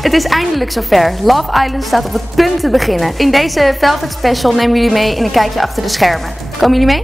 Het is eindelijk zover. Love Island staat op het punt te beginnen. In deze Velvet Special nemen jullie mee in een kijkje achter de schermen. Komen jullie mee?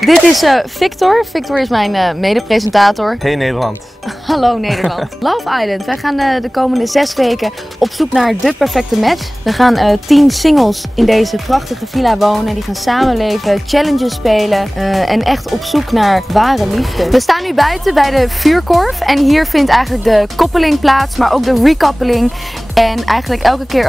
Dit is eh, Victor. Victor is mijn uh, mede-presentator. Hey Nederland. Hallo Nederland. Love Island. Wij gaan uh, de komende zes weken op zoek naar de perfecte match. We gaan tien singles in deze prachtige villa wonen. Die gaan samenleven, challenges spelen en echt op zoek naar ware liefde. We staan nu buiten bij de vuurkorf en hier vindt eigenlijk de koppeling plaats, maar ook de recoupeling. En eigenlijk elke keer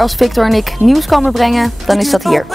als Victor en ik nieuws komen brengen, dan is dat hier.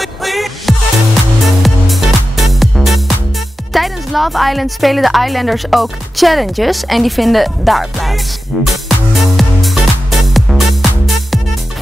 Love Island spelen de Islanders ook challenges en die vinden daar plaats.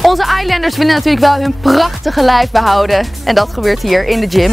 Onze Islanders willen natuurlijk wel hun prachtige lijf behouden en dat gebeurt hier in de gym.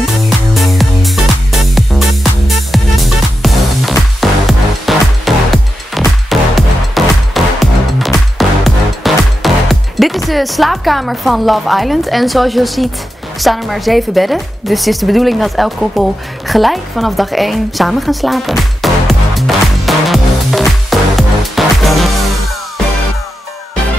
Dit is de slaapkamer van Love Island en zoals je ziet staan er maar zeven bedden. Dus het is de bedoeling dat elk koppel gelijk vanaf dag 1 samen gaan slapen.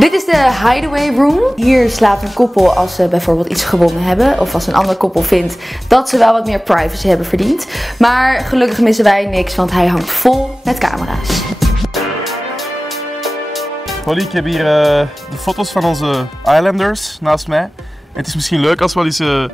Dit is de hideaway room. Hier slaapt een koppel als ze bijvoorbeeld iets gewonnen hebben. Of als een ander koppel vindt dat ze wel wat meer privacy hebben verdiend. Maar gelukkig missen wij niks, want hij hangt vol met camera's. Holly, ik heb hier uh, de foto's van onze Islanders naast mij. En het is misschien leuk als we eens uh,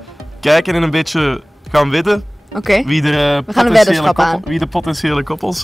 kijken en een beetje gaan wedden. Oké. Wie, er, uh, aan. Wie de potentiële koppels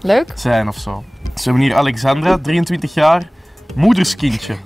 leuk. zijn of zo. Dus we hebben hier Alexandra, 23 jaar, moederskindje.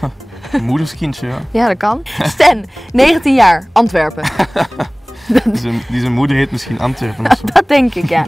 moederskindje, ja. Ja, dat kan. Sten, 19 jaar, Antwerpen. die, zijn, die zijn moeder heet misschien Antwerpen of zo. dat denk ik, ja.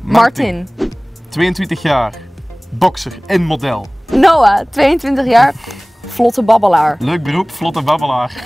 Martin. Martin. 22 jaar, bokser en model. Noah, 22 jaar, vlotte babbelaar. Leuk beroep, vlotte babbelaar.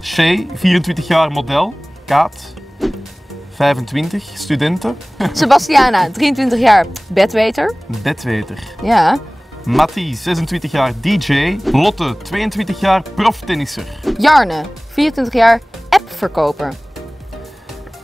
Shay, 24 jaar model. Kaat, 25, studenten. Sebastiana, 23 jaar, bedweter. Bedweter. Ja. Mattie, 26 jaar, DJ. Lotte, 22 jaar, proftennisser. Jarne, 24 jaar, appverkoper.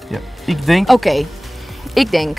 Ja, ik denk... Oké, ik denk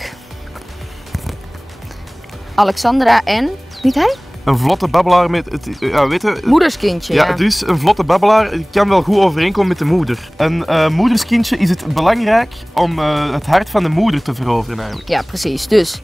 Alexandra en, niet hij? Een vlotte babbelaar met het, ja, weet je, Moederskindje. Ja, dus een vlotte babbelaar kan wel goed overeenkomen met de moeder. Een uh, moederskindje is het belangrijk om uh, het hart van de moeder te veroveren eigenlijk. Ja, precies. Dus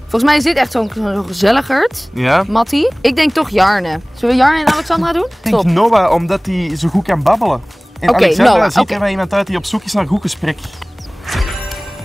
volgens mij is dit echt zo'n zo gezelligerd. Ja. Mattie. Ik denk toch Jarne. Zullen we Jarne en Alexandra doen? Ik denk Noah, omdat hij zo goed kan babbelen. En Oké, Alexandra Noah, ziet er wel iemand uit die op zoek is naar goed gesprek.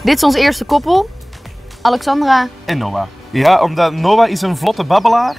Dit is ons eerste koppel. Alexandra En Noah. Ja, omdat Noah is een vlotte babbelaar.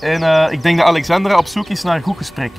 En uh, ik denk dat Alexandra op zoek is naar een goed gesprek.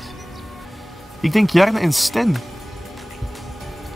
Ik denk Jarne en Sten.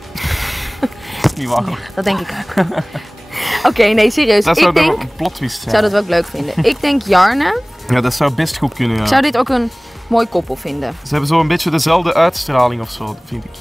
Niet waar. Dat denk ik ook. Oké, nee, serieus. Dat zou ik denk, een plotwist zijn. zou dat ook leuk vinden. Ik denk Jarne. Ja, dat zou best goed kunnen, ja. Ik zou dit ook een mooi koppel vinden. Ze hebben zo een beetje dezelfde uitstraling of zo, vind ik.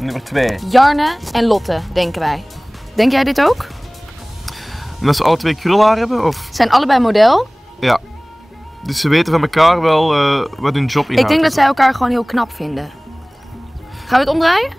Nummer 2. Jarne en Lotte, denken wij. Denk jij dit ook? Omdat ze alle twee krulhaar hebben? Of? Zijn allebei model. Ja. Dus ze weten van elkaar wel uh, wat hun job inhoudt. Ik denk dat zij elkaar gewoon heel knap vinden. Gaan we het omdraaien?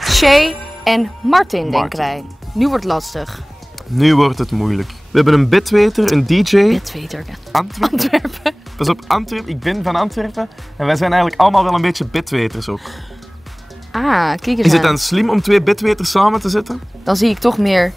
Shay en Martin, denken wij. Nu wordt het lastig. Nu wordt het moeilijk. We hebben een bedweter, een DJ. Bedweter. Antwerpen. Antwerpen. Pas op, Antwerpen. Ik ben van Antwerpen. En wij zijn eigenlijk allemaal wel een beetje bedweters ook. Ah, kijk eens Is het aan. dan slim om twee bedweters samen te zetten? Dan zie ik toch meer...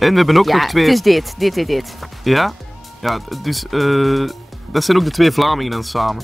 En we hebben ook Ja, nog twee... het is dit, dit, dit, dit. Ja? Ja, dus eh, dat zijn ook de twee Vlamingen dan samen.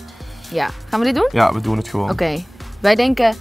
Ja, gaan we dit doen? Ja, we doen het gewoon. Oké. Wij denken...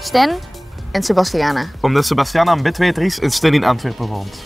Sten en Sebastiana. Omdat Sebastiana een bedweter is en Sten in Antwerpen woont.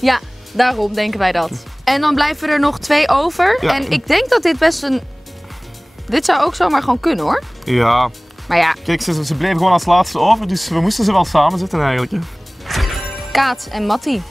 Ja, daarom denken wij dat. En dan blijven er nog twee over. Ja. En ik denk dat dit best een... Dit zou ook zomaar gewoon kunnen hoor. Ja, Maar ja, kijk, ze, ze bleven gewoon als laatste over, dus we moesten ze wel samen zetten eigenlijk. Hè. Kaat en Mattie.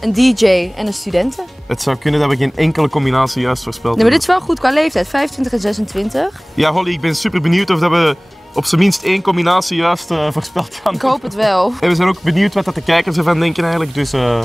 Een DJ en een studenten. Het zou kunnen dat we geen enkele combinatie juist voorspeld Nee, maar dit is wel goed qua leeftijd. 25 en 26. Ja, Holly, ik ben super benieuwd of dat we op zijn minst één combinatie juist eh, voorspeld gaan Ik hoop het wel. En we zijn ook benieuwd wat dat de kijkers ervan denken eigenlijk, dus eh,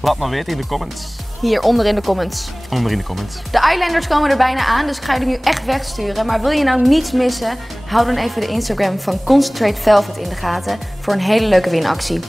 laat maar weten in de comments. Hier onder in de comments. Onder in de comments. De Islanders komen er bijna aan, dus ik ga jullie nu echt wegsturen. Maar wil je nou niets missen, hou dan even de Instagram van Concentrate Velvet in de gaten voor een hele leuke winactie.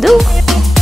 Doei!